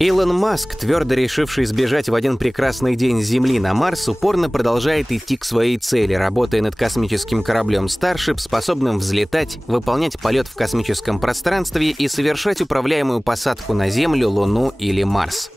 Илон Маск, твердо решивший сбежать в один прекрасный день с Земли на Марс, упорно продолжает идти к своей цели, работая над космическим кораблем Starship, способным взлетать, выполнять полет в космическом пространстве и совершать управляемую посадку на Землю, Луну или Марс.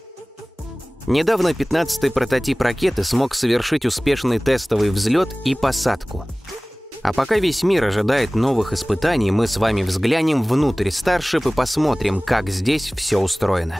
Недавно 15-й прототип ракеты смог совершить успешный тестовый взлет и посадку. А пока весь мир ожидает новых испытаний, мы с вами взглянем внутрь Starship и посмотрим, как здесь все устроено.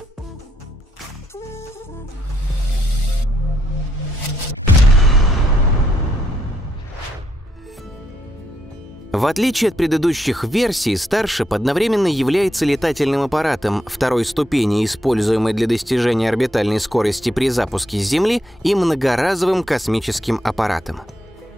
В отличие от предыдущих версий, Starship одновременно является летательным аппаратом второй ступени, используемой для достижения орбитальной скорости при запуске с Земли, и многоразовым космическим аппаратом.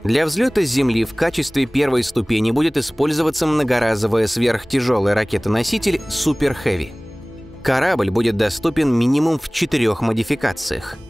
Для взлета с Земли в качестве первой ступени будет использоваться многоразовая сверхтяжелая ракета-носитель Super Heavy. Корабль будет доступен минимум в четырех модификациях –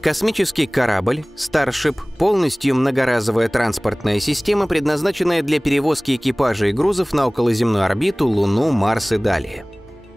Космический корабль Starship – полностью многоразовая транспортная система, предназначенная для перевозки экипажей и грузов на околоземную орбиту, Луну, Марс и далее.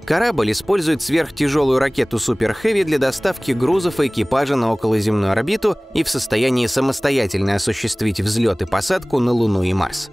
Корабль использует сверхтяжелую ракету Super Heavy для доставки грузов и экипажа на околоземную орбиту и в состоянии самостоятельно осуществить взлет и посадку на Луну и Марс.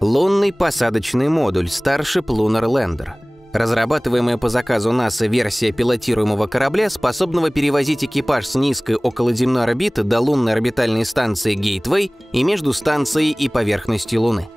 Лунный посадочный модуль Starship Lunar Lander – Разрабатываемая по заказу НАСА версия пилотируемого корабля, способного перевозить экипаж с низкой околоземной орбиты до лунной орбитальной станции Гейтвей и между станцией и поверхностью Луны.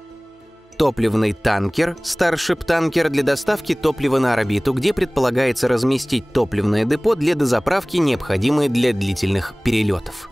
Топливный танкер, Starship танкер для доставки топлива на орбиту, где предполагается разместить топливное депо для дозаправки, необходимое для длительных перелетов.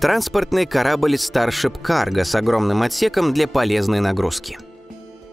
Транспортный корабль Starship Cargo с огромным отсеком для полезной нагрузки.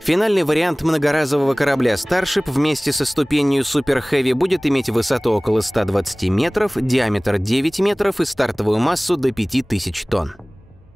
Финальный вариант многоразового корабля Starship вместе со ступенью Super Heavy будет иметь высоту около 120 метров, диаметр 9 метров и стартовую массу до 5000 тонн.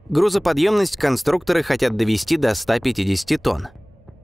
Грузоподъемность конструкторы хотят довести до 150 тонн.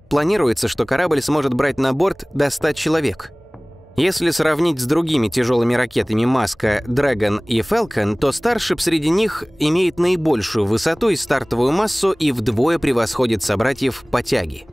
Планируется, что корабль сможет брать на борт до 100 человек. Если сравнить с другими тяжелыми ракетами Маска, Dragon и Falcon, то Starship среди них имеет наибольшую высоту и стартовую массу и вдвое превосходит собратьев по тяге.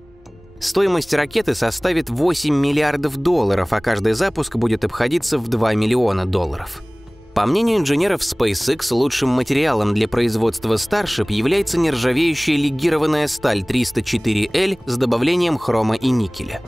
Стоимость ракеты составит 8 миллиардов долларов, а каждый запуск будет обходиться в 2 миллиона долларов. По мнению инженеров SpaceX, лучшим материалом для производства Starship является нержавеющая легированная сталь 304L с добавлением хрома и никеля.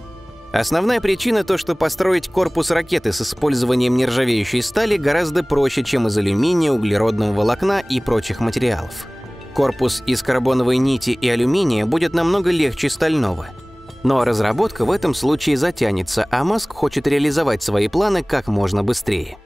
Основная причина то, что построить корпус ракеты с использованием нержавеющей стали гораздо проще, чем из алюминия, углеродного волокна и прочих материалов. Корпус из карбоновой нити и алюминия будет намного легче стального – но разработка в этом случае затянется, а Маск хочет реализовать свои планы как можно быстрее.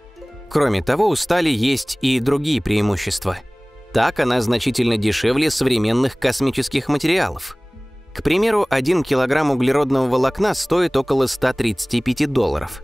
Кроме того, у стали есть и другие преимущества. Так она значительно дешевле современных космических материалов. К примеру, 1 килограмм углеродного волокна стоит около 135 долларов.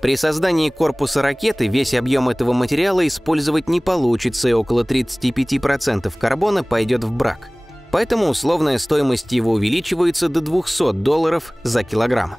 При создании корпуса ракеты весь объем этого материала использовать не получится, и около 35% карбона пойдет в брак – поэтому условная стоимость его увеличивается до 200 долларов за килограмм.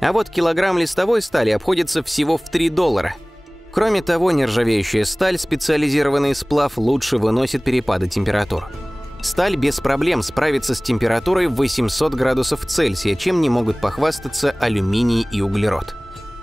А вот килограмм листовой стали обходится всего в 3 доллара. Кроме того, нержавеющая сталь, специализированный сплав, лучше выносит перепады температур. Сталь без проблем справится с температурой 800 градусов Цельсия, чем не могут похвастаться алюминий и углерод.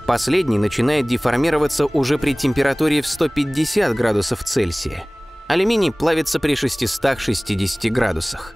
Последний начинает деформироваться уже при температуре в 150 градусов Цельсия – Алюминий плавится при 660 градусах.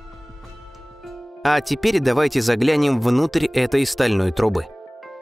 А теперь давайте заглянем внутрь этой стальной трубы.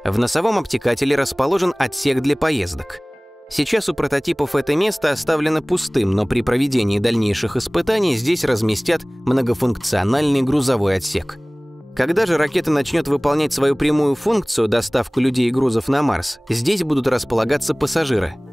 В носовом обтекателе расположен отсек для поездок. Сейчас у прототипов это место оставлено пустым, но при проведении дальнейших испытаний здесь разместят многофункциональный грузовой отсек. Когда же ракета начнет выполнять свою прямую функцию, доставку людей и грузов на Марс, здесь будут располагаться пассажиры –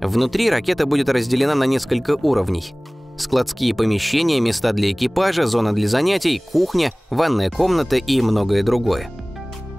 Внутри ракета будет разделена на несколько уровней. Складские помещения, места для экипажа, зона для занятий, кухня, ванная комната и многое другое.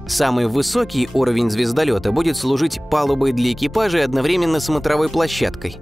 Самый высокий уровень звездолета будет служить палубой для экипажа и одновременно смотровой площадкой.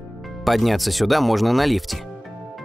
Подняться сюда можно на лифте.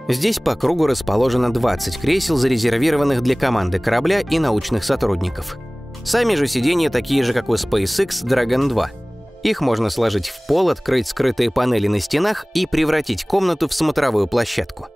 Здесь по кругу расположено 20 кресел, зарезервированных для команды корабля и научных сотрудников. Сами же сиденья такие же, как у SpaceX Dragon 2 – их можно сложить в пол, открыть скрытые панели на стенах и превратить комнату в смотровую площадку.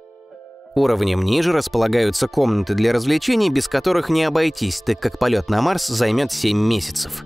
Уровнем ниже располагаются комнаты для развлечений, без которых не обойтись, так как полет на Марс займет 7 месяцев.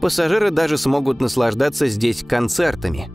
Пассажиры даже смогут наслаждаться здесь концертами.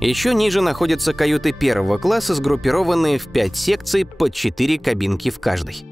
Еще ниже находятся каюты первого класса, сгруппированные в 5 секций по 4 кабинки в каждой.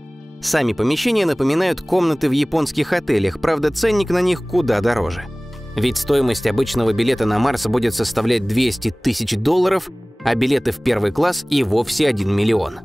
Сами помещения напоминают комнаты в японских отелях, правда ценник на них куда дороже. Ведь стоимость обычного билета на Марс будет составлять 200 тысяч долларов, а билеты в первый класс и вовсе 1 миллион.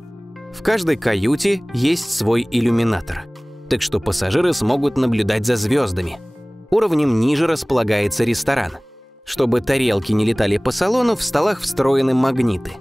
В каждой каюте есть свой иллюминатор, так что пассажиры смогут наблюдать за звездами. Уровнем ниже располагается ресторан. Чтобы тарелки не летали по салону, в столах встроены магниты.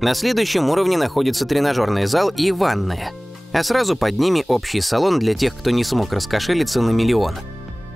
На следующем уровне находится тренажерный зал и ванная, а сразу под ними общий салон для тех, кто не смог раскошелиться на миллион.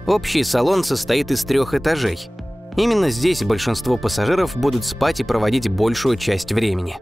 Общий салон состоит из трех этажей. Именно здесь большинство пассажиров будут спать и проводить большую часть времени.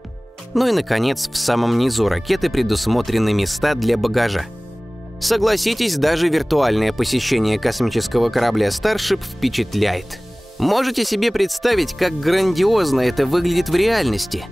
Ну и, наконец, в самом низу ракеты предусмотрены места для багажа. Согласитесь, даже виртуальное посещение космического корабля Starship впечатляет. Можете себе представить, как грандиозно это выглядит в реальности?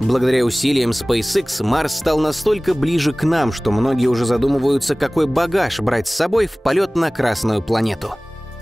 Благодаря усилиям SpaceX Марс стал настолько ближе к нам, что многие уже задумываются, какой багаж брать с собой в полет на Красную планету.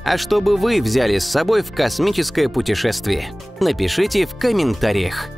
А чтобы вы взяли с собой в космическое путешествие? Напишите в комментариях.